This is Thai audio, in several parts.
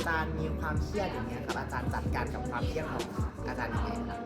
อาจารย์มีความเครียดอย่างเงี้ยครับอาจารย์จัดการกับความเครียดของอาจารย์ยังไงครับ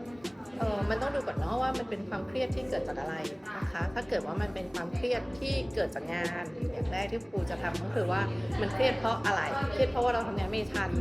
เออมันต้องดูก่อนเนาะว่ามันเป็นความเครียดที่เกิดจากอะไรนะคะ ถ้าเกิดว่ามันเป็นความเครียดที่เกิดจากงาน อย่างแรกที่ครูจะทำก็คือว่ามันเครียดเพราะอะไร เครียดเพราะว่าเราทำงานไม่ทัน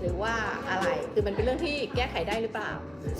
หรือว่าอะไร คือมันเป็นเรื่องที่แก้ไขได้หรือเปล่า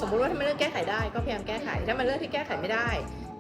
สมมุติว่าถ้ามันเรื่องแก้ไขได้ก็พยายามแก้ไข ถ้ามันเรื่องที่แก้ไขไม่ได้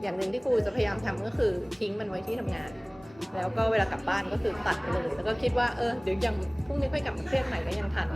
อย่างหนึ่งที่ครูจะพยายามทำก็คือทิ้งมันไว้ที่ทำงาน แล้วก็เวลากลับบ้านก็คือตัดไปเลย แล้วก็คิดว่าเออเดี๋ยวยังพรุ่งนี้ค่อยกลับมาเครียดใหม่ก็ยังทัน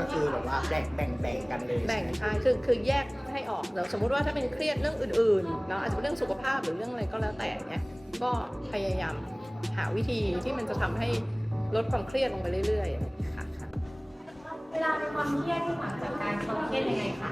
ก็คือแบบว่าแบ่งแบ่งแบ่งกันเลยแบ่งใช่คือคือแยกให้ออกแล้วสมมุติว่าถ้าเป็นเครียดเรื่องอื่นๆเนาะอาจจะเป็นเรื่องสุขภาพหรือเรื่องอะไรก็แล้วแต่เนี้ยก็พยายามหาวิธีที่มันจะทำให้ลดความเครียดลงไปเรื่อยๆค่ะเวลามีความเครียดที่หลังจากการความเครียดยังไงคะ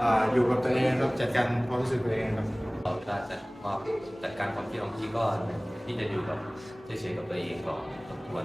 อ่าอยู่กับตัวเองครับจัดการความรู้สึกตัวเองครับ เราเวลาจัดความจัดการความคิดของพี่ก็พี่จะอยู่กับเฉยๆกับตัวเองก่อนทบทวน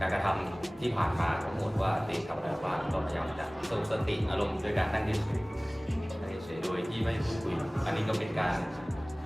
การกระทำที่ผ่านมาทั้งหมดว่าตัวเองทำอะไรบ้างก็พยายามจะสงบสติอารมณ์โดยการนั่งเฉยๆเฉยๆโดยที่ไม่พูดคุย อันนี้ก็เป็นการ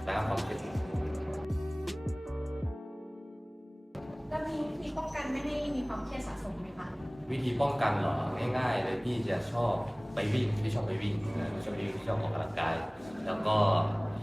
ระงับความคิดแล้วมีวิธีป้องกันไม่ให้มีความเครียดสะสมไหมคะวิธีป้องกันเหรอง่าย ๆ เลยพี่จะชอบไปวิ่งพี่ชอบไปวิ่งนะชอบไปวิ่งพี่ชอบออกกำลังกาย แล้วก็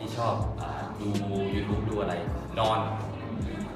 ที่ชอบอาดู YouTube ดูอะไร นอน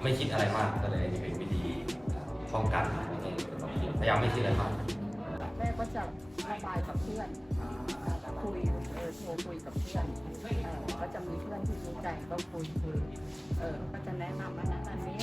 ไม่คิดอะไรมากก็เลยนี่เป็นวิธีป้องกันให้เกิดความเครียดพยายามไม่คิดอะไรมาก แม่ก็จะระบายกับเพื่อนคุยเออโทรคุยกับเพื่อนเออก็จะมีเพื่อนที่รู้ใจก็คุยคุยเออก็จะแนะนำอันนั้นอันนี้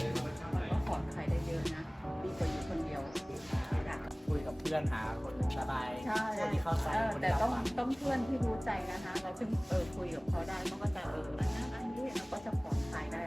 พื่อนหาคนระบายใช่คนที่เข้าใจเออคนแต่ที่ต้องรับฟังต้องเพื่อนที่รู้ใจนะคะ เราถึงเออคุยกับเขาได้เขาก็จะเอออันนั้นอันนี้เราก็จะผ่อนคลายได้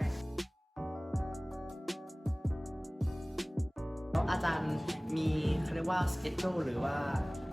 แล้วอาจารย์มีเขาเรียกว่าสเกจ u หรือว่า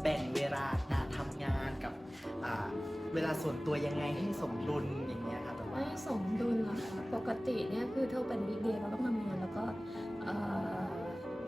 แบ่งเวลาการทำงานกับอ่าเวลาส่วนตัวยังไงให้สมดุลอย่างเงี้ยครับแบบว่า ไม่สมดุลเหรอคะปกติเนี่ยคือถ้าเป็นวีคเดย์เราต้องทำงานแล้วก็เอ่อ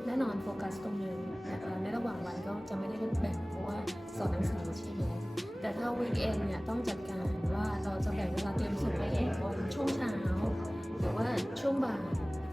แน่นอนโฟกัสตรงนึง นะคะในระหว่างวันก็จะไม่ได้แบ่งเพราะว่าสอนหนังสือใช่ไหมแต่ถ้าวีคเอนเนี่ยต้องจัดการว่าเราจะแบ่งเวลาเตรียมส่งไปเองว่าช่วงเช้าหรือว่าช่วงบ่าย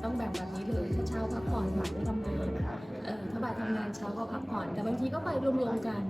ต้องแบ่งแบบนี้เลยถ้าเช้าพักผ่อนบ่ายไม่ทำงานเออถ้าบ่ายทำงานเช้าก็พักผ่อน แต่บางทีก็ไปรวมๆกัน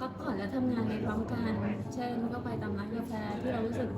พักผ่อนและทำงานในพร้อมกันเช่นก็ไปตามร้านกาแฟที่เรารู้สึก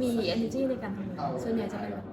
มี energy ในการทำงานส่วนใหญ่จะเป็นแบบ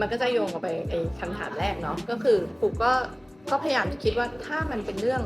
มันก็จะโยงกับไปไอ้คำถามแรกเนาะก็คือครูก็ ก็พยายามจะคิดว่าถ้ามันเป็นเรื่อง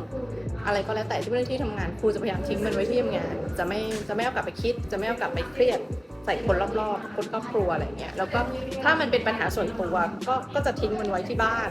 อะไรก็แล้วแต่ที่เป็นเรื่องที่ทำงานครูจะพยายามทิ้งมันไว้ที่ทำงาน จะไม่จะไม่เอากลับไปคิด จะไม่เอากลับไปเครียดใส่คนรอบๆ คนครอบครัวอะไรเงี้ยแล้วก็ถ้ามันเป็นปัญหาส่วนตัวก็ก็จะทิ้งมันไว้ที่บ้าน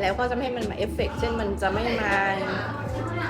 แล้วก็จะไม่ให้มันมาเอฟเฟกต์เช่นมันจะไม่มา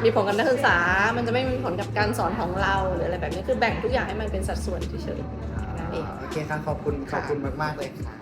มีผลกับนักศึกษา มันจะไม่มีผลกับการสอนของเราหรืออะไรแบบนี้คือแบ่งทุกอย่างให้มันเป็นสัดส่วนเฉยๆแค่นั้นเองโอเคครับขอบคุณขอบคุณมากๆเลยค่ะ